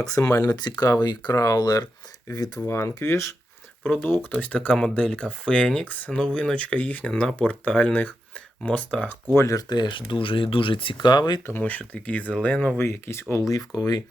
Максимально цікавий краулер від Vanquish продукт. Ось така моделька Phoenix, новиночка їхня на портальних мостах. Колір теж дуже і дуже цікавий, тому що такий зеленовий, якийсь оливковий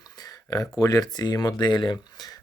е, колір цієї моделі.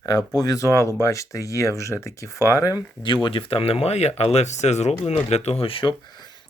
Е, По візуалу, бачите, є вже такі фари. Діодів там немає, але все зроблено для того, щоб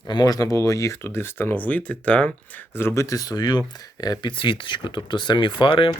можна було їх туди встановити та зробити свою е, підсвіточку. Тобто самі фари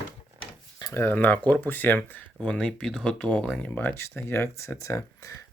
на корпусі вони підготовлені. Бачите, як це, це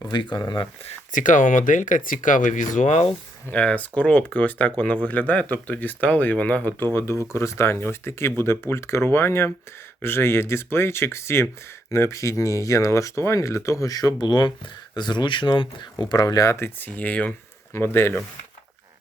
виконано. Цікава моделька, цікавий візуал. Е, З коробки ось так вона виглядає, тобто дістали і вона готова до використання. Ось такий буде пульт керування. Вже є дисплейчик, всі необхідні є налаштування для того, щоб було зручно управляти цією моделлю.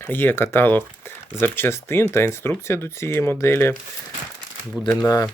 Є каталог запчастин та інструкція до цієї моделі. Буде на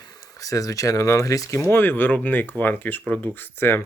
все, звичайно, на англійській мові. Виробник Vanquish Products це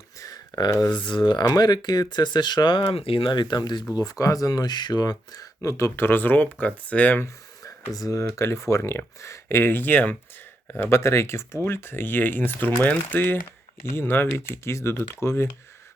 е, з Америки, це США, і навіть там десь було вказано, що ну, тобто розробка це з Каліфорнії. Е, Є е, батарейки в пульт, є інструменти і навіть якісь додаткові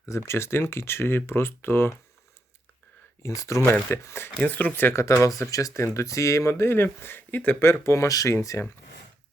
запчастинки чи просто інструменти. Інструкція каталог запчастин до цієї моделі. І тепер по машинці.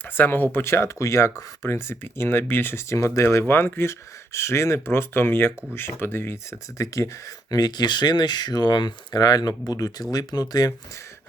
З самого початку, як в принципі і на більшості моделей Vanquish, шини просто м'якуші. Подивіться, це такі м'які шини, що реально будуть липнути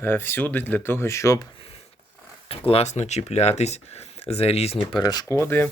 е, всюди для того, щоб класно чіплятись за різні перешкоди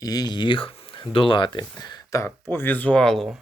і їх долати. Так, по візуалу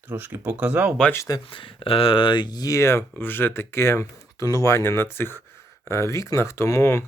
трошки показав. Бачите, е, є вже таке тонування на цих е, вікнах, тому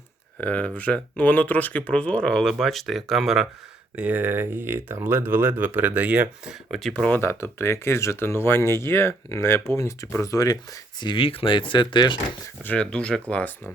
вже ну, воно трошки прозоро, але бачите, як камера е, і там ледве-ледве передає оті провода. Тобто якесь вже тонування є, не повністю прозорі ці вікна, і це теж вже дуже класно.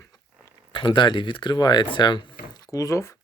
Далі відкривається кузов.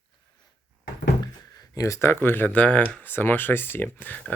І ось так виглядає сама шасі. Е,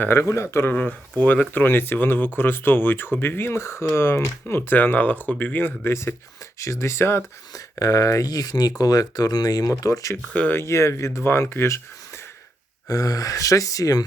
Регулятор по електроніці вони використовують Hobby Wing, ну це аналог Hobby Wing 1060. Е, Їхній колекторний моторчик е, є від Vanquish. Е, Шасі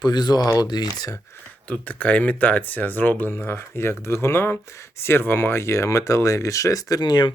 по візуалу, дивіться, тут така імітація зроблена як двигуна. Серва має металеві шестерні,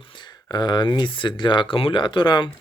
е, місце для акумулятора.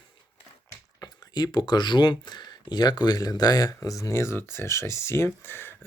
І покажу, як виглядає знизу це шасі.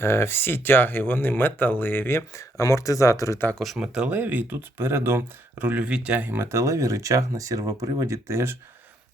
Е, Всі тяги вони металеві, амортизатори також металеві. І тут спереду рульові тяги металеві, рычаг на сервоприводі теж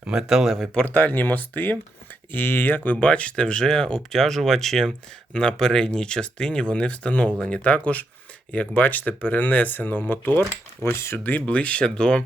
металевий. Портальні мости. І як ви бачите, вже обтяжувачі на передній частині вони встановлені. Також, як бачите, перенесено мотор ось сюди ближче до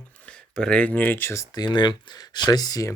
передньої частини шасі.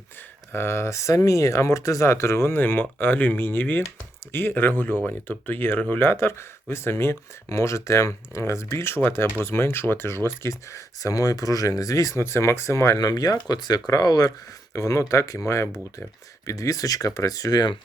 Е, Самі амортизатори вони алюмінієві і регульовані. Тобто є регулятор, ви самі можете збільшувати або зменшувати жорсткість самої пружини. Звісно, це максимально м'яко, це краулер, воно так і має бути. Підвісочка працює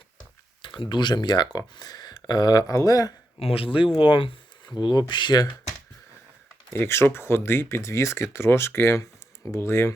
дуже м'яко. Е, Але, можливо, було б ще, якщо б ходи підвіски трошки були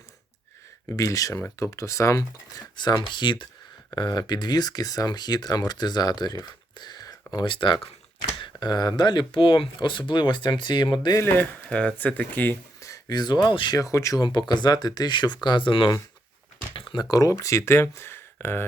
більшими. Тобто сам, сам хід е, підвіски, сам хід амортизаторів. Ось так. Е, Далі по особливостям цієї моделі, е, це такий візуал. Ще хочу вам показати те, що вказано на коробці, і те,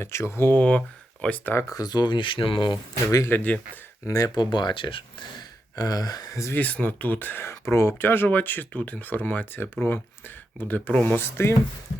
чого ось так в зовнішньому вигляді не побачиш. Е, Звісно, тут про обтяжувачі, тут інформація про, буде про мости.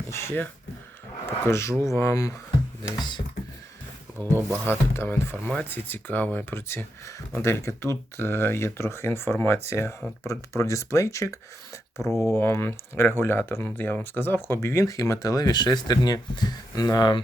І ще покажу вам десь було багато там інформації цікавої про ці модельки. Тут е, є трохи інформація про, про дисплейчик, про регулятор. Ну, я вам сказав, Hobby Wing і металеві шестерні на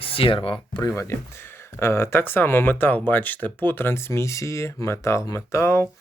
сервоприводі. Е, Так само метал, бачите, по трансмісії. Метал, метал.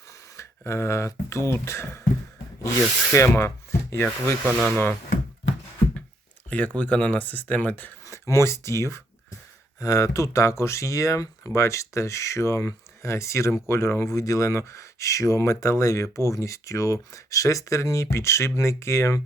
Е, Тут є схема, як виконано, як виконана система мостів. Е, Тут також є. Бачите, що е, сірим кольором виділено, що металеві повністю шестерні, підшипники,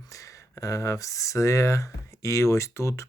е, все. І ось тут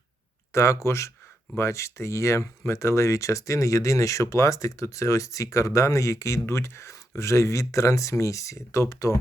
також, бачите, є металеві частини. Єдине, що пластик, то це ось ці кардани, які йдуть вже від трансмісії. Тобто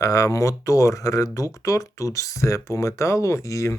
е, мотор-редуктор, тут все по металу. І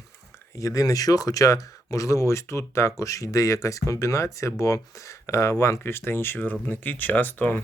єдине, що, хоча, можливо, ось тут також йде якась комбінація, бо е, Vanquish та інші виробники часто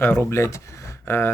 е, роблять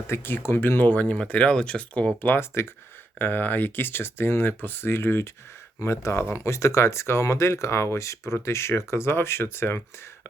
такі комбіновані матеріали, частково пластик, а якісь частини посилюють металом. Ось така цікава моделька. А ось про те, що я казав, що це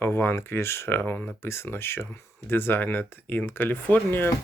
Vanquish, е, написано, що Designed in California.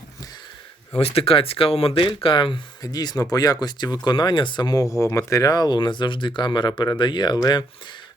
Ось така цікава моделька. Дійсно, по якості виконання самого матеріалу не завжди камера передає, але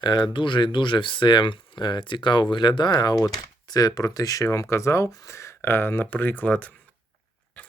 е, дуже і дуже все е, цікаво виглядає. А от це про те, що я вам казав. Наприклад,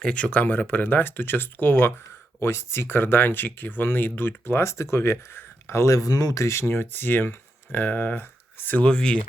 якщо камера передасть, то частково ось ці карданчики вони йдуть пластикові, але внутрішні оці е, силові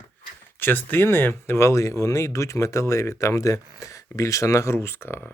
частини вали, вони йдуть металеві, там, де більша нагрузка.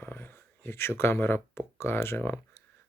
Якщо камера покаже вам,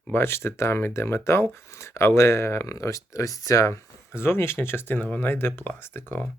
бачите, там йде метал, але ось, ось ця зовнішня частина вона йде пластикова.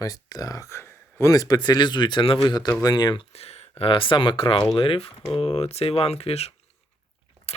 Ось так. Вони спеціалізуються на виготовленні е, саме краулерів, цей Vanquish,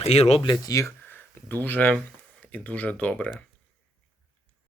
і роблять їх дуже і дуже добре.